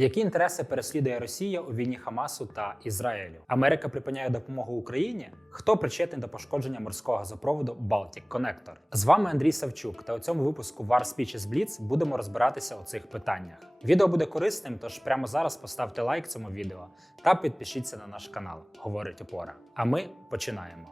Які інтереси переслідує Росія у війні Хамасу та Ізраїлю? Америка припиняє допомогу Україні? Хто причетний до пошкодження морського газопроводу Baltic Connector? З вами Андрій Савчук, та у цьому випуску War Speeches Blitz будемо розбиратися у цих питаннях. Відео буде корисним, тож прямо зараз поставте лайк цьому відео та підпишіться на наш канал. Говорить опора. А ми починаємо.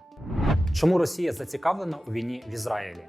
Чому Росія зацікавлена у війні в Ізраїлі?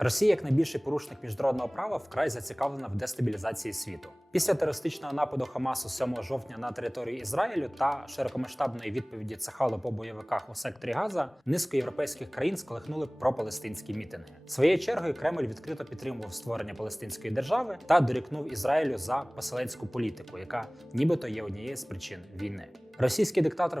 Росія, як найбільший порушник міжнародного права, вкрай зацікавлена в дестабілізації світу. Після терористичного нападу Хамасу 7 жовтня на територію Ізраїлю та широкомасштабної відповіді Цахалу по бойовиках у секторі Газа, низку європейських країн сколихнули пропалестинські мітинги. Своєю чергою Кремль відкрито підтримував створення палестинської держави та дорікнув Ізраїлю за поселенську політику, яка нібито є однією з причин війни. Російський диктатор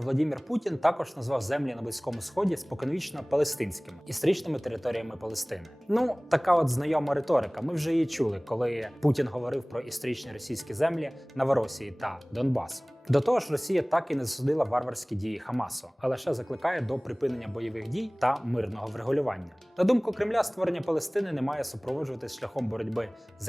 Владимир Путін також назвав землі на близькому сході споконвічно палестинськими історичними територіями Палестини. Ну така от знайома риторика. Ми вже її чули, коли Путін говорив про історичні російські землі Новоросії та Донбасу. До того ж, Росія так і не засудила варварські дії Хамасу, а лише закликає до припинення бойових дій та мирного врегулювання. На думку Кремля, створення Палестини не має супроводжуватись шляхом боротьби з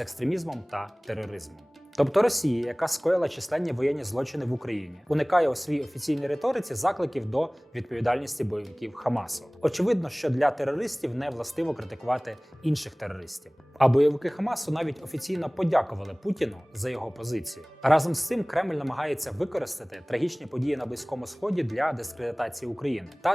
екстремізмом та тероризмом. Тобто Росія, яка скоїла численні воєнні злочини в Україні, уникає у своїй офіційній риториці закликів до відповідальності бойовиків Хамасу. Очевидно, що для терористів не властиво критикувати інших терористів. А бойовики Хамасу навіть офіційно подякували Путіну за його позицію. Разом з цим Кремль намагається використати трагічні події на близькому сході для дискредитації України та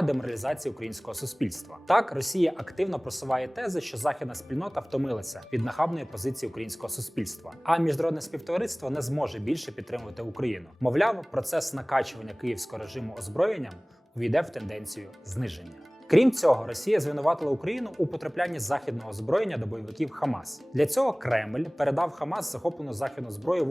деморалізації українського суспільства. Так, Росія активно просуває тези, що західна спільнота втомилася від нахабної позиції українського суспільства, а міжнародне співтовариство не зможе більше підтримувати Україну. Мовляв, процес накачування київського режиму озброєнням увійде в тенденцію зниження. Крім цього, Росія звинуватила Україну у потраплянні західного озброєння до бойовиків Хамас. Для цього Кремль передав Хамас захоплену західну зброю в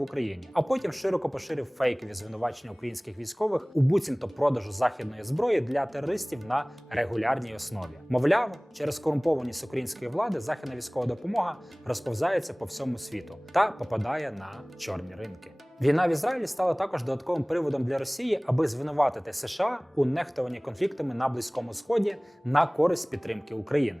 Україні, а потім широко поширив фейкові звинувачення українських військових у буцімто продажу західної зброї для терористів на регулярній основі. Мовляв, через корумпованість української влади західна військова допомога розповзається по всьому світу та попадає на чорні ринки. Війна в Ізраїлі стала також додатковим приводом для Росії, аби звинуватити США у нехтуванні конфліктами на Близькому Сході на користь підтримки України.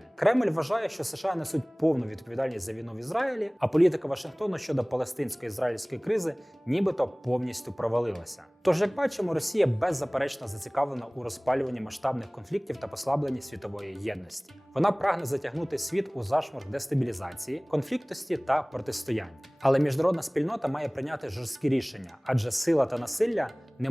Кремль вважає, що США несуть повну відповідальність за війну в Ізраїлі, а політика Вашингтону щодо палестинсько-ізраїльської кризи нібито повністю провалилася. Тож, як бачимо, Росія беззаперечно зацікавлена у розпалюванні масштабних конфліктів та послабленні світової єдності. Вона прагне затягнути світ у зашморг дестабілізації, конфліктості та протистоянь. Але міжнародна спільнота має прийняти жорсткі рішення, адже сила та насилля не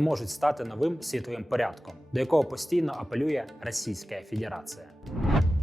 можуть стати новим світовим порядком, до якого постійно апелює Російська Федерація.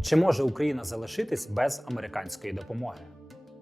Чи може Україна залишитись без американської допомоги?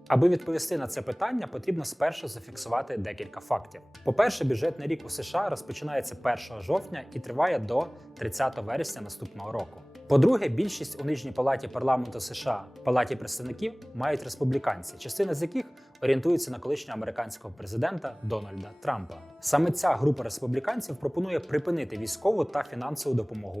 Аби відповісти на це питання, потрібно спершу зафіксувати декілька фактів. По-перше, бюджетний рік у США розпочинається 1 жовтня і триває до 30 вересня наступного року. По-друге, більшість у нижній палаті парламенту США палаті представників мають республіканці, частина з яких орієнтується на колишнього американського президента Дональда Трампа. Саме ця група республіканців пропонує припинити військову та фінансову допомогу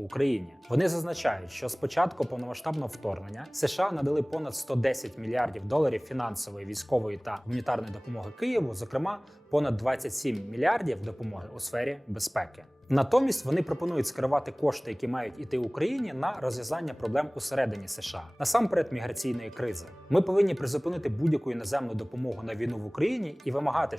Україні. Вони зазначають, що з початку повномасштабного вторгнення США надали понад 110 мільярдів доларів фінансової, військової та гуманітарної допомоги Києву, зокрема понад 27 мільярдів допомоги у сфері безпеки. Натомість вони пропонують скерувати кошти, які мають іти Україні, на розв'язання проблем усередині США, насамперед міграційної кризи. Ми повинні призупинити будь-яку іноземну допомогу на війну в Україні і вимагати,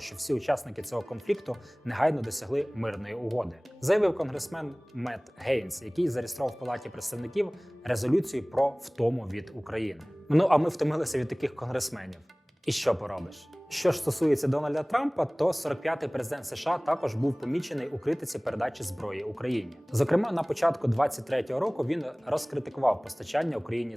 щоб всі учасники цього конфлікту негайно досягли мирної угоди, заявив конгресмен Мет Гейнс, який зареєстрував в палаті представників резолюцію про втому від України. Ну а ми втомилися від таких конгресменів. І що поробиш? Що ж стосується Дональда Трампа, то 45-й президент США також був помічений у критиці передачі зброї Україні. Зокрема, на початку 23-го року він розкритикував постачання Україні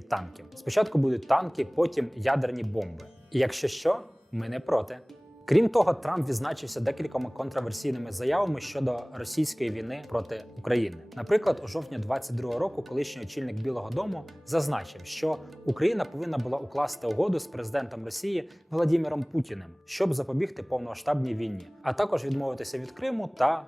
танків. Спочатку будуть танки, потім ядерні бомби. І якщо що, ми не проти. Крім того, Трамп відзначився декількома контроверсійними заявами щодо російської війни проти України. Наприклад, у жовтні 22-го року колишній очільник Білого Дому зазначив, що Україна повинна була укласти угоду з президентом Росії Владимиром Путіним, щоб запобігти повномасштабній війні, а також відмовитися від Криму та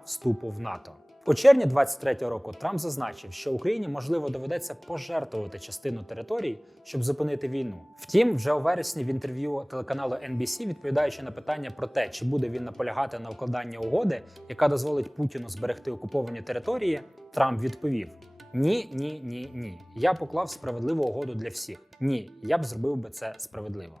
вступу в НАТО. У червні 23-го року Трамп зазначив, що Україні можливо доведеться пожертвувати частину територій, щоб зупинити війну. Втім, вже у вересні в інтерв'ю телеканалу NBC, відповідаючи на питання про те, чи буде він наполягати на укладанні угоди, яка дозволить Путіну зберегти окуповані території, Трамп відповів: Ні, ні, ні, ні. Я поклав справедливу угоду для всіх. Ні, я б зробив би це справедливо.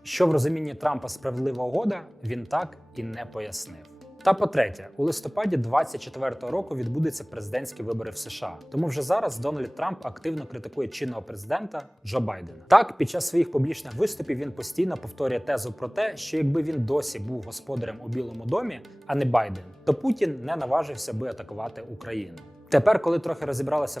Що в розумінні Трампа справедлива угода, він так і не пояснив. Та по-третє, у листопаді 24-го року відбудуться президентські вибори в США. Тому вже зараз Дональд Трамп активно критикує чинного президента Джо Байдена. Так, під час своїх публічних виступів він постійно повторює тезу про те, що якби він досі був господарем у Білому домі, а не Байден, то Путін не наважився би атакувати Україну. Тепер, коли трохи розібралися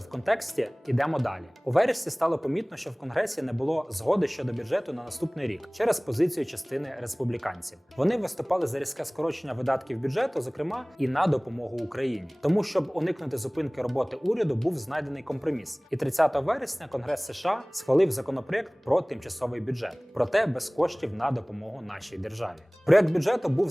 в контексті, ідемо далі. У вересні стало помітно, що в конгресі не було згоди щодо бюджету на наступний рік через позицію частини республіканців. Вони виступали за різке скорочення видатків бюджету, зокрема і на допомогу Україні. Тому, щоб уникнути зупинки роботи уряду, був знайдений компроміс. І 30 вересня Конгрес США схвалив законопроект про тимчасовий бюджет, проте без коштів на допомогу нашій державі. Проект бюджету був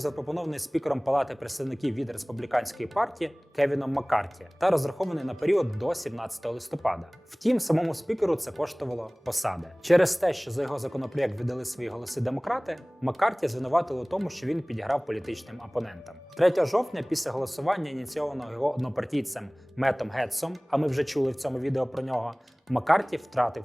запропонований спікером Палати представників від республіканської партії Кевіном Маккарті та розрахований на період до 17 листопада. Втім, самому спікеру це коштувало посади. Через те, що за його законопроект віддали свої голоси демократи, Маккарті звинуватили у тому, що він підіграв політичним опонентам. 3 жовтня, після голосування, ініційованого його однопартійцем Метом Гетсом, а ми вже чули в цьому відео про нього, Маккарті втратив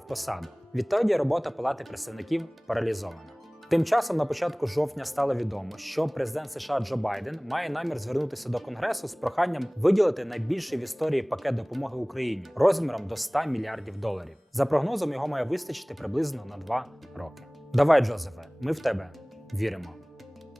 посаду. Відтоді робота Палати представників паралізована. Тим часом на початку жовтня стало відомо, що президент США Джо Байден має намір звернутися до Конгресу з проханням виділити найбільший в історії пакет допомоги Україні розміром до 100 мільярдів доларів. За прогнозом його має вистачити приблизно на 2 роки. Давай, Джозефе, ми в тебе віримо.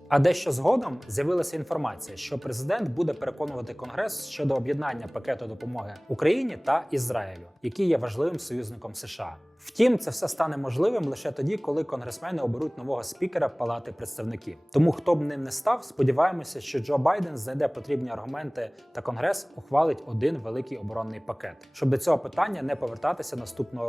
А дещо згодом з'явилася інформація, що президент буде переконувати Конгрес щодо об'єднання пакету допомоги Україні та Ізраїлю, який є важливим союзником США. Втім, це все стане можливим лише тоді, коли конгресмени оберуть нового спікера Палати представників. Тому хто б ним не став, сподіваємося, що Джо Байден знайде потрібні аргументи та Конгрес ухвалить один великий оборонний пакет, щоб до цього питання не повертатися наступного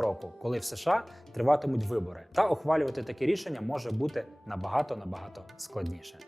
року, коли в США триватимуть вибори. Та ухвалювати такі рішення може бути набагато набагато складніше.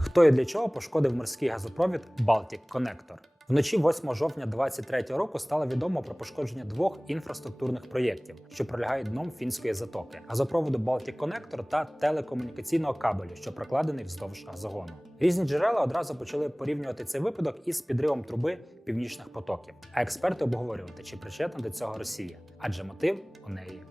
Хто і для чого пошкодив морський газопровід Baltic Connector? Вночі 8 жовтня 2023 року стало відомо про пошкодження двох інфраструктурних проєктів, що пролягають дном фінської затоки, газопроводу Baltic Connector та телекомунікаційного кабелю, що прокладений вздовж газогону. Різні джерела одразу почали порівнювати цей випадок із підривом труби північних потоків, а експерти обговорювати, чи причетна до цього Росія, адже мотив у неї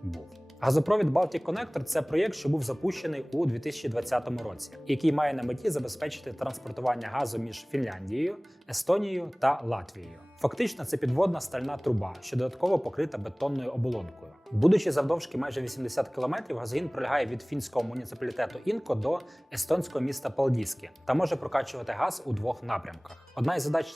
був. Газопровід Baltic Connector – це проєкт, що був запущений у 2020 році, який має на меті забезпечити транспортування газу між Фінляндією, Естонією та Латвією. Фактично, це підводна стальна труба, що додатково покрита бетонною оболонкою. Будучи завдовжки майже 80 кілометрів, газогін пролягає від фінського муніципалітету Інко до естонського міста Палдіски та може прокачувати газ у двох напрямках. Одна із задач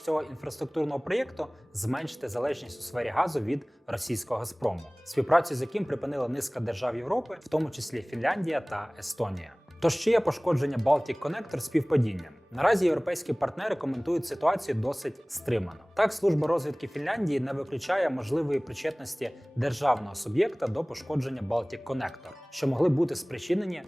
цього інфраструктурного проєкту зменшити залежність у сфері газу від російського Газпрому, співпрацю з яким припинила низка держав Європи, в тому числі Фінляндія та Естонія. Тож чи є пошкодження Baltic Connector співпадінням? Наразі європейські партнери коментують ситуацію досить стримано. Так, служба розвідки Фінляндії не виключає можливої причетності державного суб'єкта до пошкодження Baltic Connector, що могли бути спричинені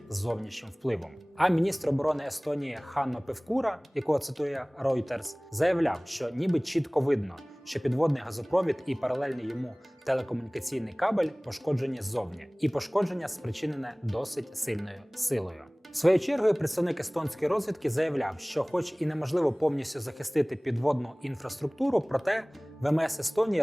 зовнішнім впливом. А міністр оборони Естонії Ханно Певкура, якого цитує Reuters, заявляв, що ніби чітко видно, що підводний газопровід і паралельний йому телекомунікаційний кабель пошкоджені ззовні, і пошкодження спричинене досить сильною силою. Своєю чергою представник естонської розвідки заявляв, що, хоч і неможливо повністю захистити підводну інфраструктуру, проте ВМС Естонії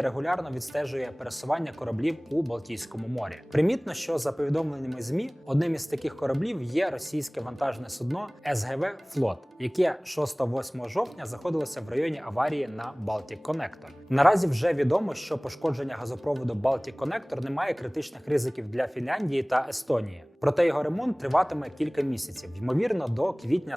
регулярно відстежує пересування кораблів у Балтійському морі. Примітно, що за повідомленнями змі одним із таких кораблів є російське вантажне судно СГВ Флот, яке 6-8 жовтня знаходилося в районі аварії на Baltic Connector. Наразі вже відомо, що пошкодження газопроводу Baltic Connector не має критичних ризиків для Фінляндії та Естонії. Проте його ремонт триватиме кілька місяців, ймовірно, до квітня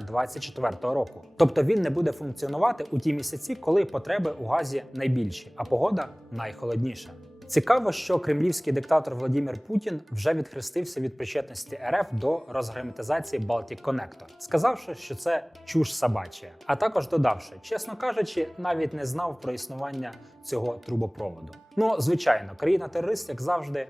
2024 року. Тобто він не буде функціонувати у ті місяці, коли потреби у газі найбільші, а погода найхолодніша. Цікаво, що кремлівський диктатор Владимир Путін вже відхрестився від причетності РФ до розгерметизації Baltic Connector, сказавши, що це чуш собача, а також додавши, чесно кажучи, навіть не знав про існування цього трубопроводу. Ну, звичайно, країна-терорист, як завжди,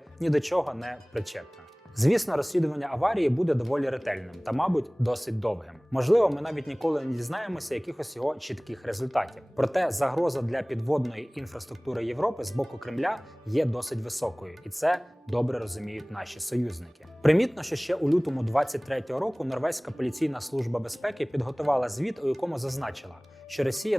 ні до чого не причетна. Звісно, розслідування аварії буде доволі ретельним та, мабуть, досить довгим. Можливо, ми навіть ніколи не дізнаємося якихось його чітких результатів. Проте загроза для підводної інфраструктури Європи з боку Кремля є досить високою, і це добре розуміють наші союзники. Примітно, що ще у лютому 23-го року Норвезька поліційна служба безпеки підготувала звіт, у якому зазначила, що Росія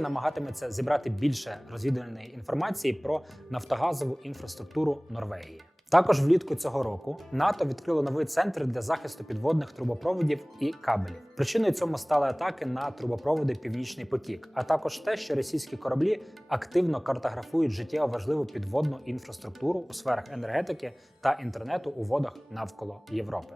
намагатиметься зібрати більше розвідувальної інформації про нафтогазову інфраструктуру Норвегії. Також влітку цього року НАТО відкрило новий центр для захисту підводних трубопроводів і кабелів. Причиною цьому стали атаки на трубопроводи Північний потік, а також те, що російські кораблі активно картографують життєво важливу підводну інфраструктуру у сферах енергетики та інтернету у водах навколо Європи.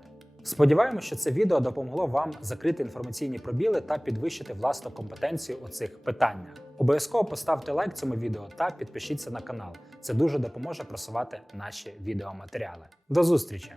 Сподіваємося, що це відео допомогло вам закрити інформаційні пробіли та підвищити власну компетенцію у цих питаннях. Обов'язково поставте лайк цьому відео та підпишіться на канал. Це дуже допоможе просувати наші відеоматеріали. До зустрічі!